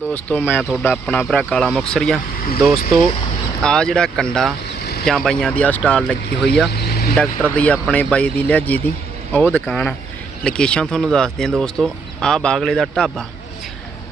ਦੋਸਤੋ, ਮੈਂ ਤੁਹਾਡਾ ਆਪਣਾ ਭਰਾ ਕਾਲਾ ਮੁਕਸਰੀਆ। ਦੋਸਤੋ, ਆ ਜਿਹੜਾ ਕੰਡਾ ਜਾਂ ਬਾਈਆਂ ਦੀ ਆ ਸਟਾਲ ਲੱਗੀ ਹੋਈ ਆ, ਡਾਕਟਰ ਦੀ ਆਪਣੇ ਬਾਈ ਦੀ ਲਿਆਜੀ ਦੀ, ਉਹ ਦੁਕਾਨ ਆ। ਲੋਕੇਸ਼ਨ ਤੁਹਾਨੂੰ ਦੱਸਦੇ ਆ ਦੋਸਤੋ, ਆ ਬਾਗਲੇ ਦਾ ਢਾਬਾ।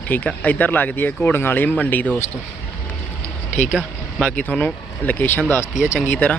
ਠੀਕ ਆ, ਇੱਧਰ ਲੱਗਦੀ ਹੈ ਘੋੜੀਆਂ ਵਾਲੀ ਮੰਡੀ ਦੋਸਤੋ। ਠੀਕ ਆ, ਬਾਕੀ ਤੁਹਾਨੂੰ ਲੋਕੇਸ਼ਨ ਦੱਸਦੀ ਹੈ ਚੰਗੀ ਤਰ੍ਹਾਂ।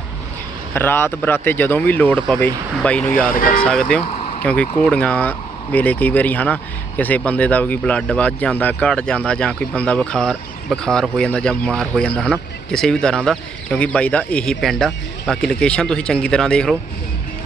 ਰਾਤ ਬਰਾਤੇ ਜਦੋਂ ਵੀ ਲੋਡ ਪਵੇ, ਬਾਈ ਨੂੰ ਯਾਦ ਕਰ ਸਕਦੇ ਹੋ, ਕਿਉਂਕਿ ਘੋੜੀਆਂ ਵੇਲੇ ਕਈ ਵਾਰੀ ਹਨਾ, ਕਿਸੇ ਬੰਦੇ ਦਾ ਵੀ ਬਲੱਡ ਵੱਧ ਜਾਂਦਾ, ਘਟ ਜਾਂਦਾ ਜਾਂ ਕੋਈ ਬੰਦਾ ਬੁਖਾਰ ਬੁਖਾਰ ਹੋ ਜਾਂਦਾ ਜਾਂ ਬਿਮਾਰ ਹੋ ਜਾਂਦਾ ਹਨਾ, ਕਿਸੇ ਵੀ ਤਰ੍ਹਾਂ ਦਾ, ਕਿਉਂਕਿ ਬਾਈ ਦਾ ਇਹੀ ਪਿੰਡ ਆ। ਬਾਕੀ ਲੋਕੇਸ਼ਨ ਤੁਸੀਂ ਚੰਗੀ ਤਰ੍ਹਾਂ ਦੇਖ ਲਓ।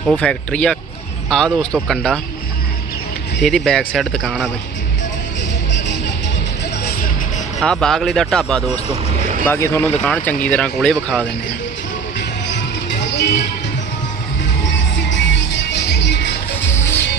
ਉਹ ਫੈਕਟਰੀ ਆ ਆ ਦੋਸਤੋ ਕੰਡਾ। ਇਹਦੀ ਬੈਕ ਸਾਈਡ ਦੁਕਾਨ ਆ ਬਾਈ। ਆ ਬਾਗਲੇ ਦਾ ਢਾਬਾ ਦੋਸਤੋ। ਬਾਕੀ ਤੁਹਾਨੂੰ ਦੁਕਾਨ ਚੰਗੀ ਤਰ੍ਹਾਂ ਕੋਲੇ ਵਿਖਾ ਦਿੰਦੇ ਆ।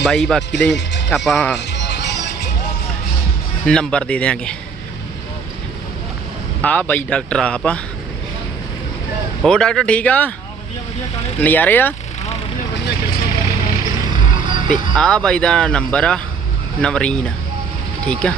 ਬਾਈ ਬਾਕੀ ਦੇ ਆਪਾਂ ਨੰਬਰ ਦੇ ਦਿਆਂਗੇ। ਆ ਬਾਈ ਡਾਕਟਰ ਆਪ ਆ। ਹੋ ਡਾਕਟਰ ਠੀਕ ਆ? ਨਜ਼ਾਰੇ ਆ? ਤੇ ਆ ਬਾਈ ਦਾ ਨੰਬਰ ਆ, ਨਵਰੀਨ। ਠੀਕ ਆ?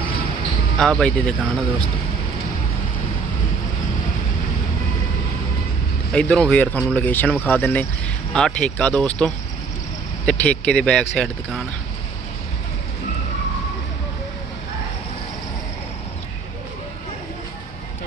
ਆ ਬਾਈ ਦੀ ਦੁਕਾਨ ਆ ਦੋਸਤੋ। ਇਧਰੋਂ ਫੇਰ ਤੁਹਾਨੂੰ ਲੋਕੇਸ਼ਨ ਵਿਖਾ ਦਿੰਨੇ ਆ। ਠੇਕਾ ਦੋਸਤੋ, ਤੇ ਠੇਕੇ ਦੇ ਬੈਕ ਸਾਈਡ ਦੁਕਾਨ ਆ।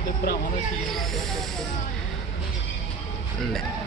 ਸਾਡੇ ਭਰਾਵਾਂ ਦਾ ਸ਼ੀਰ ਲੈ।